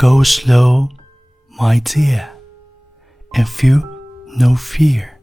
Go slow, my dear, and feel no fear.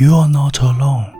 You are not alone.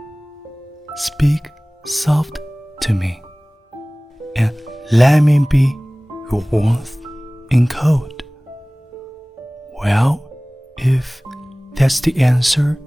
Speak soft to me, and let me be your warmth in cold. Well, if that's the answer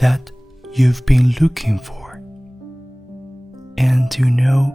that you've been looking for, and you know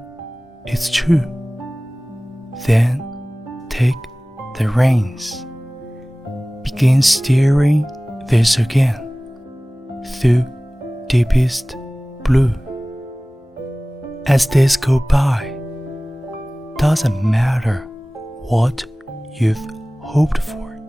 it's true, then take the reins. Begin steering this again through deepest blue. As days go by, doesn't matter what you've hoped for.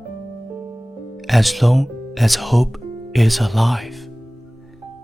As long as hope is alive,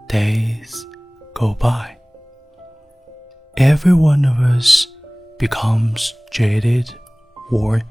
days go by. Every one of us becomes jaded or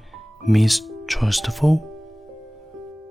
mistrustful,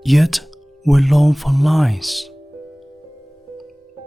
yet we long for lies.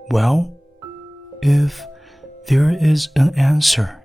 Well, if there is an answer,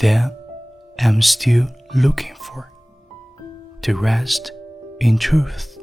then I'm still looking for to rest in truth.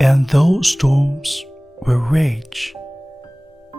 And though storms will rage,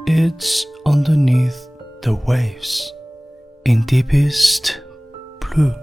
it's underneath the waves in deepest blue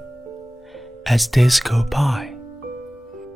as days go by.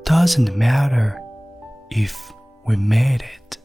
Doesn't matter if we made it,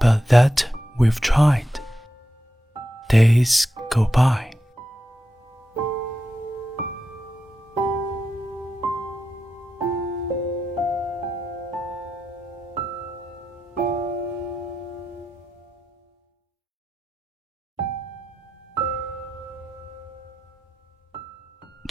but that we've tried. Days go by.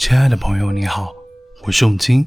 亲爱的朋友，你好， 我是永金。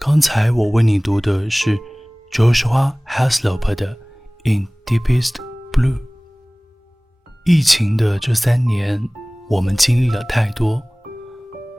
刚才我为你读的是 Joshua Haslop 的《In Deepest Blue》。疫情的这三年，我们经历了太多，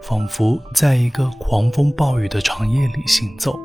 仿佛在一个狂风暴雨的长夜里行走，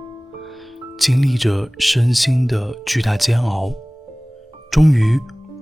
经历着身心的巨大煎熬。终于，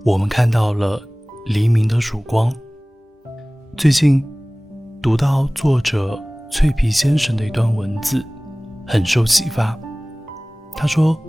我们看到了黎明的曙光。最近。读到作者脆皮先生的一段文字，很受启发。他说：“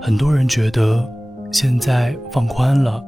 很多人觉得现在放宽了，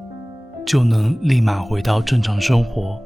就能立马回到正常生活。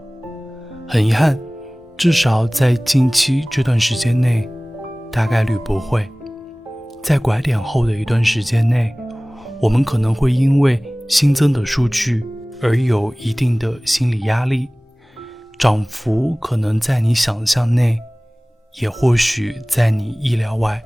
很遗憾，至少在近期这段时间内，大概率不会。在拐点后的一段时间内，我们可能会因为新增的数据而有一定的心理压力。”涨幅可能在你想象内，也或许在你意料外，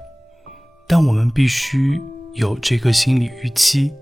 但我们必须有这个心理预期。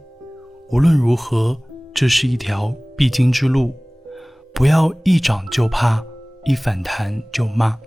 无论如何，这是一条必经之路，不要一涨就怕，一反弹就骂。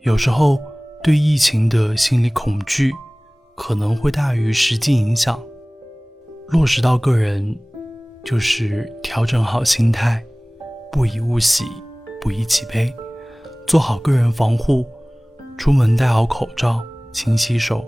有时候，对疫情的心理恐惧可能会大于实际影响。落实到个人，就是调整好心态。不以物喜，不以己悲，做好个人防护，出门戴好口罩，勤洗手。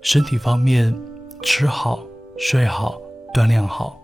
身体方面，吃好、睡好、锻炼好；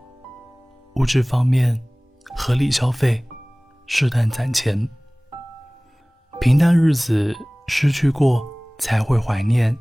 物质方面，合理消费，适当攒钱。平淡日子失去过才会怀念，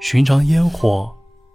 寻常烟火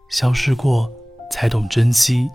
消失过才懂珍惜。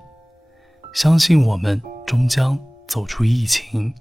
相信我们终将。走出疫情，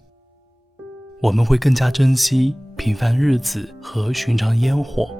我们会更加珍惜平凡日子和寻常烟火，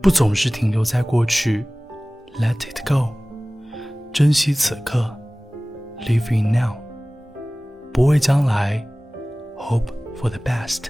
不总是停留在过去，Let it go，珍惜此刻，Live in now，不畏将来，Hope for the best，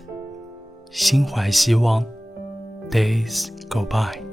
心怀希望，Days go by。